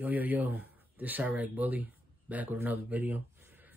Yo, yo, yo, this Chiraq Bully, back with another video.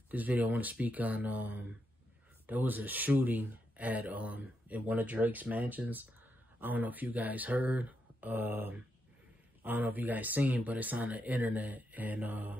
This video I want to speak on, um, there was a shooting at, um, in one of Drake's mansions. I don't know if you guys heard, um, I don't know if you guys seen, but it's on the internet, and, uh,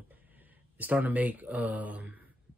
it's starting to make, um,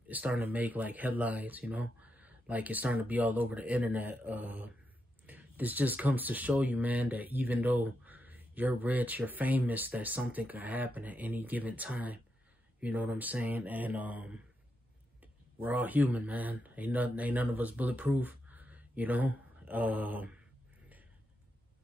it's starting to make, like, headlines, you know? Like, it's starting to be all over the internet, uh, this just comes to show you, man, that even though you're rich, you're famous, that something could happen at any given time. You know what I'm saying? And um we're all human, man. Ain't nothing ain't none of us bulletproof, you know? Um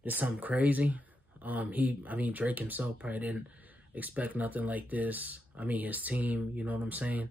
It's something crazy. Um he I mean Drake himself probably didn't expect nothing like this. I mean his team, you know what I'm saying?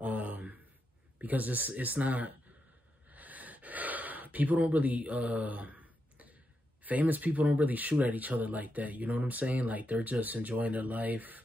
Um because it's it's not people don't really uh famous people don't really shoot at each other like that. You know what I'm saying? Like they're just enjoying their life,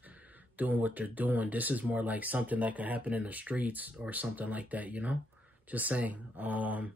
doing what they're doing. This is more like something that could happen in the streets or something like that, you know? Just saying. Um,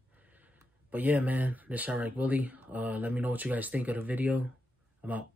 but yeah, man, this Chiraq Bully. Uh, let me know what you guys think of the video. I'm out.